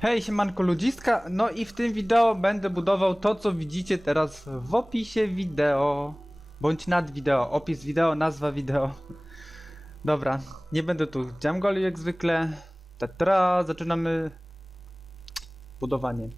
Hej, siemanko ludziska, no i w tym wideo będę budował to, co widzicie teraz w opisie wideo. Bądź nad wideo, opis wideo, nazwa wideo. Dobra, nie będę tu jamgolił jak zwykle. Tatra, zaczynamy budowanie.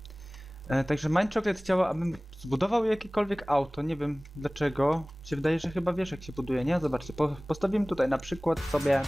E, także Mindchocolate chciała, abym zbudował jakiekolwiek auto, nie wiem dlaczego. Się wydaje, że chyba wiesz jak się buduje, nie? Zobaczcie, po, postawimy tutaj na przykład sobie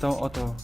tą oto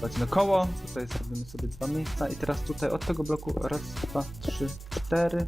Powiedzmy koło, tutaj zrobimy sobie dwa miejsca i teraz tutaj od tego bloku raz, dwa, trzy, cztery.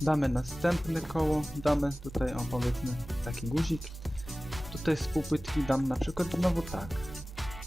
Damy następne koło, damy tutaj o powiedzmy taki guzik. Tutaj z półpytki dam na przykład znowu tak.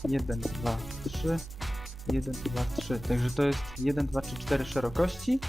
1, 2, 3, 1, 2, 3. Także to jest 1, 2, 3, 4 szerokości.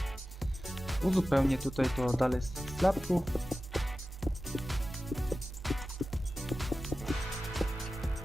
Uzupełnię tutaj to dalej z slapków.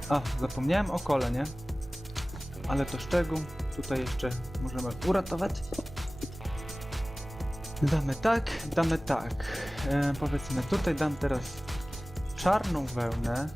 A, zapomniałem o kole, nie? Ale to szczegół. Tutaj jeszcze możemy uratować. Damy tak, damy tak. E, powiedzmy, tutaj dam teraz czarną wełnę.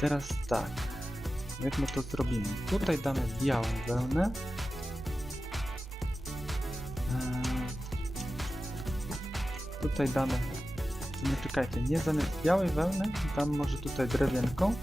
Teraz tak. Jak my to zrobimy? Tutaj damy białą wełnę. E, tutaj damy nie czekajcie, nie zamiast białej wełny, dam może tutaj drewienką.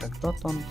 Tak dotąd.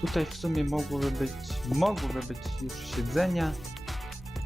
Tutaj w sumie mogłyby być, mogłyby być już siedzenia.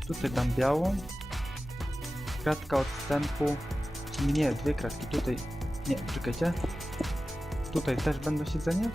Tutaj dam białą. Kratka odstępu. Nie, dwie kratki. Tutaj, nie, czekajcie. Tutaj też będą siedzenia.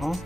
O.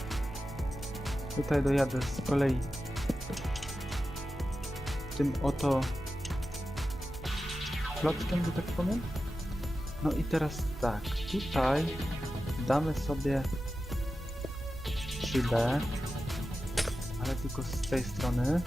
Tutaj dojadę z kolei tym oto klockiem, że tak powiem. No i teraz tak, tutaj damy sobie 3D, ale tylko z tej strony.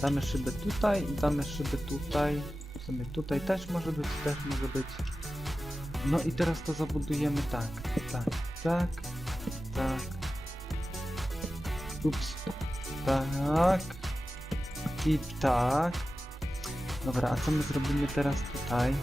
Damy szybę tutaj i damy szybę tutaj. W sumie tutaj też może być, też może być. No i teraz to zabudujemy tak, tak, tak, tak. Ups, tak i tak. Dobra, a co my zrobimy teraz tutaj?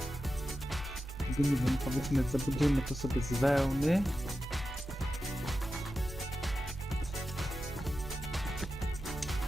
Nie wiem, powiedzmy zabudujmy to sobie z wełny.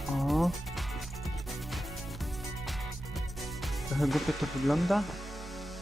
O. Trochę głupio to wygląda.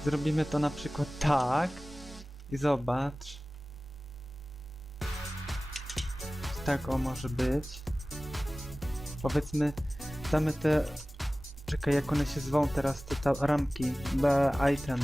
Zrobimy to na przykład tak. I zobacz. Tak o może być. Powiedzmy, damy te Czekaj, jak one się zwą teraz, te ta ramki, item.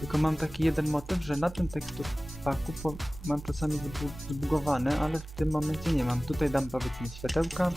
Tylko mam taki jeden motyw, że na tym teksturpaku po, mam czasami zbu- zbugowane, ale w tym momencie nie mam. Tutaj dam powiedzmy światełka.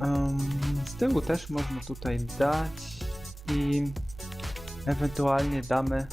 Um, z tyłu też można tutaj dać i ewentualnie damy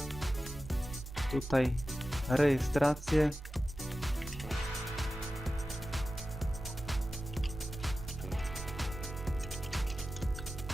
tutaj rejestrację.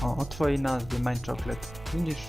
O, o twojej nazwie Mind Chocolate. Widzisz?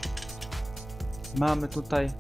Mamy tutaj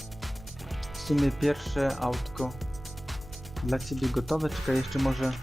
w sumie pierwsze autko dla ciebie gotowe. Czekaj, jeszcze może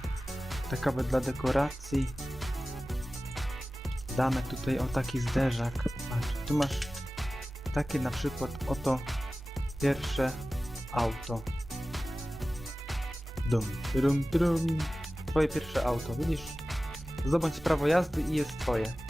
taka dla dekoracji. Damy tutaj o taki zderzak. Patrz, tu masz takie na przykład oto pierwsze auto. Dum, dum, dum. Twoje pierwsze auto, widzisz? Zdobądź prawo jazdy i jest twoje.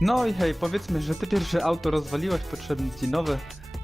No i hej, powiedzmy, że ty pierwsze auto rozwaliłeś, potrzebne ci nowe,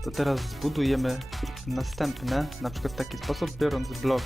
to teraz zbudujemy następne, na przykład w taki sposób, biorąc blok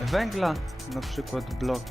węgla, na przykład blok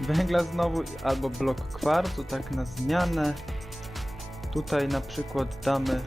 węgla znowu, albo blok kwarcu, tak na zmianę. Tutaj na przykład damy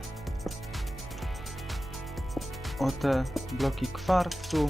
o te bloki kwarcu.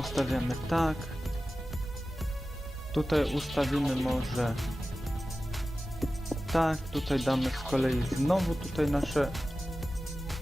Ustawiamy tak. Tutaj ustawimy może tak, tutaj damy z kolei znowu tutaj nasze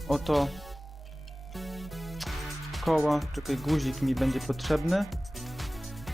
oto koła, czekaj guzik mi będzie potrzebny.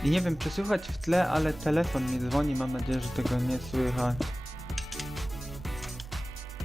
I nie wiem czy słychać w tle, ale telefon mi dzwoni, mam nadzieję, że tego nie słychać.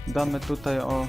Damy tutaj o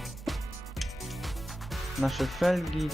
nasze felgi.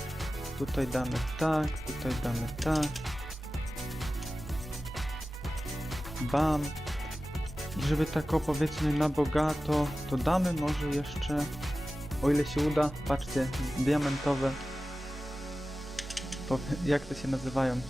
Tutaj damy tak, tutaj damy tak Bam. Żeby tak powiedzmy na bogato, to damy może jeszcze, o ile się uda, patrzcie, diamentowe, po, jak to się nazywają?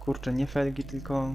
Kurczę, nie felgi, tylko...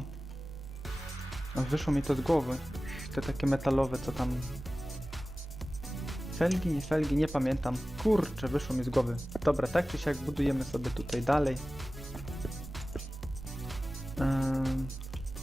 Wyszło mi to z głowy. Te takie metalowe, co tam... Felgi, nie felgi, nie pamiętam. Kurczę, wyszło mi z głowy. Dobra, tak czy siak budujemy sobie tutaj dalej.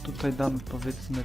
Tutaj damy powiedzmy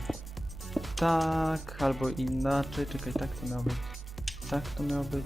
tak, albo inaczej. Czekaj, tak to miało być. Tak to miało być.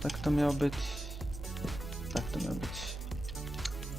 Tak to miało być. Tak to miało być.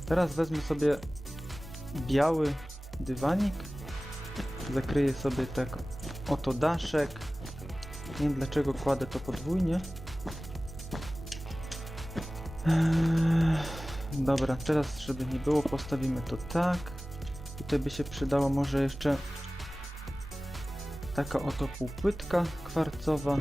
Teraz wezmę sobie biały dywanik. Zakryję sobie tak oto daszek. Nie wiem dlaczego kładę to podwójnie. Eee, Dobra, teraz żeby nie było postawimy to tak. Tutaj by się przydało może jeszcze taka oto półpłytka kwarcowa.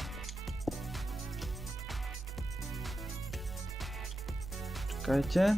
Czekajcie.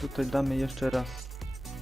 Tutaj damy jeszcze raz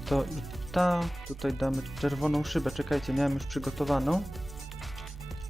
to i ta. Tutaj damy czerwoną szybę. Czekajcie, miałem już przygotowaną.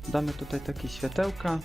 Damy tutaj takie światełka.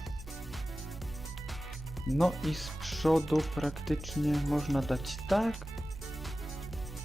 No i z przodu praktycznie można dać tak.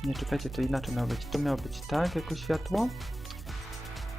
Nie, czekajcie, to inaczej miało być. To miało być tak jako światło.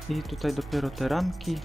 I tutaj dopiero te ramki.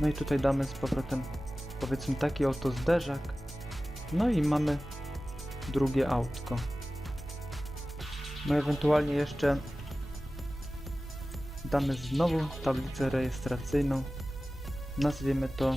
No i tutaj damy z powrotem powiedzmy taki oto zderzak. No i mamy drugie autko. No ewentualnie jeszcze damy znowu tablicę rejestracyjną. Nazwiemy to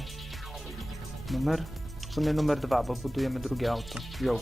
numer, w sumie numer 2, bo budujemy drugie auto. Yo.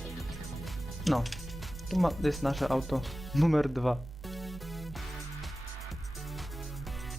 No, tu ma, jest nasze auto numer 2.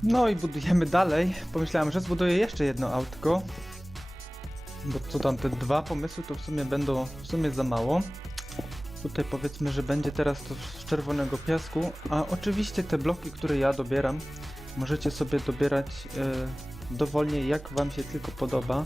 No i budujemy dalej. Pomyślałem, że zbuduję jeszcze jedno autko. Bo co tam, te dwa pomysły to w sumie będą w sumie za mało. Tutaj powiedzmy, że będzie teraz to z czerwonego piasku, a oczywiście te bloki, które ja dobieram, możecie sobie dobierać e, dowolnie jak wam się tylko podoba.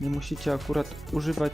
Nie musicie akurat używać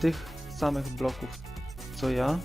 tych samych bloków co ja.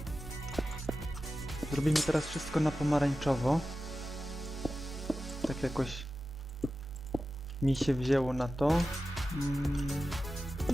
Zrobimy teraz wszystko na pomarańczowo. Tak jakoś mi się wzięło na to. Mm,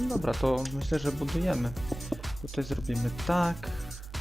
dobra, to myślę, że budujemy. Tutaj zrobimy tak.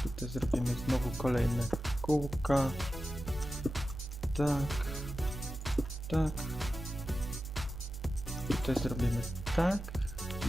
Tutaj zrobimy znowu kolejne kółka. Tak. Tak. Tutaj zrobimy tak.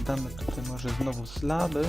Damy tutaj może znowu slaby.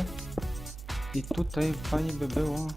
I tutaj fajnie by było,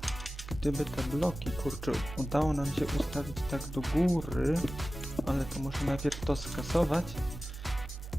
gdyby te bloki, kurczę, udało nam się ustawić tak do góry, ale to muszę najpierw to skasować,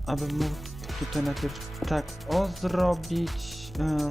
aby mógł tutaj najpierw tak o zrobić. Em,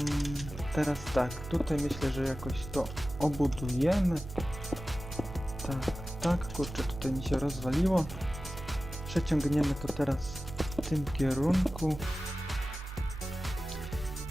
teraz tak, tutaj myślę, że jakoś to obudujemy. Tak, tak, kurczę, tutaj mi się rozwaliło. Przeciągniemy to teraz w tym kierunku.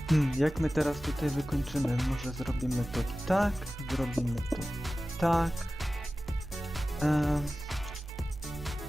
Hmm, jak my teraz tutaj wykończymy? Może zrobimy to tak, zrobimy to tak.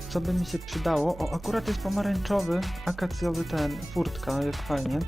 Co by mi się przydało? O, akurat jest pomarańczowy, akacjowy ten, furtka, jak fajnie.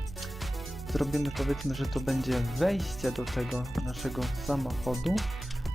Zrobimy powiedzmy, że to będzie wejście do tego naszego samochodu.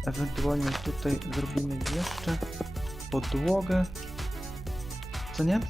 Ewentualnie tutaj zrobimy jeszcze podłogę. Co nie?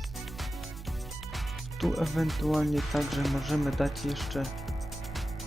Tu ewentualnie także możemy dać jeszcze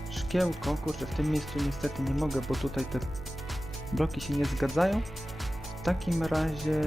szkiełko. Kurczę, w tym miejscu niestety nie mogę, bo tutaj te bloki się nie zgadzają. W takim razie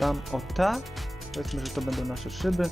dam o tak. Powiedzmy, że to będą nasze szyby.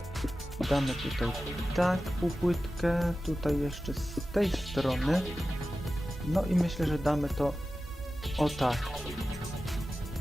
Damy tutaj tak półpłytkę, tutaj jeszcze z tej strony. No i myślę, że damy to o tak.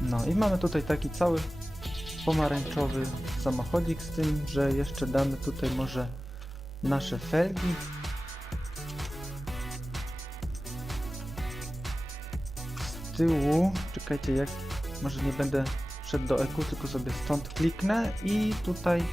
No i mamy tutaj taki cały pomarańczowy samochodzik z tym, że jeszcze damy tutaj może nasze felgi. Z tyłu, czekajcie jak, może nie będę szedł do EQ, tylko sobie stąd kliknę i tutaj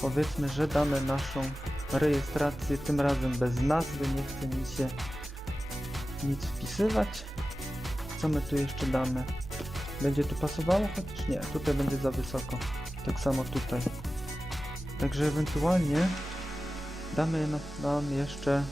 powiedzmy, że damy naszą rejestrację, tym razem bez nazwy, nie chce mi się nic wpisywać. Co my tu jeszcze damy? Będzie tu pasowało? Chociaż nie, tutaj będzie za wysoko. Tak samo tutaj. Także ewentualnie damy na- nam jeszcze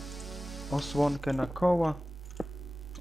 osłonkę na koła.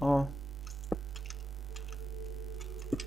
O.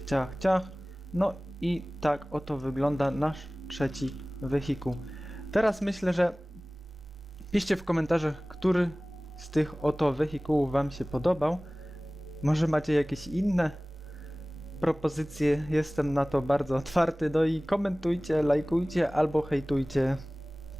Ciach, ciach. No i tak oto wygląda nasz trzeci wehikuł. Teraz myślę, że piszcie w komentarzach, który z tych oto wehikułów Wam się podobał. Może macie jakieś inne propozycje. Jestem na to bardzo otwarty. No i komentujcie, lajkujcie albo hejtujcie.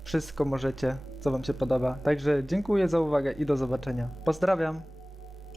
Wszystko możecie, co Wam się podoba. Także dziękuję za uwagę i do zobaczenia. Pozdrawiam.